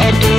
or do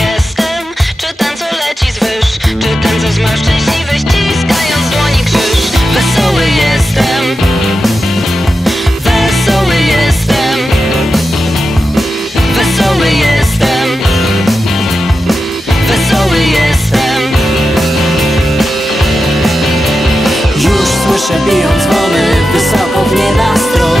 słyszę biją dzwony Wysoko w nieba strop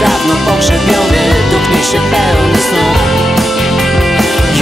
dawno pogrzebiony Duch niesie pełny snu.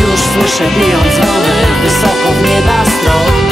Już słyszę biją dzwony Wysoko w nieba strop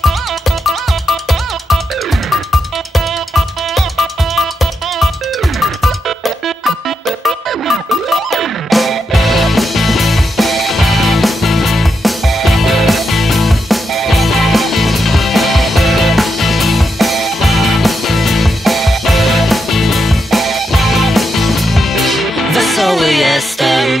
jestem.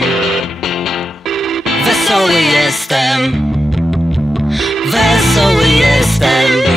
Wesoły jestem. Wesoły jestem.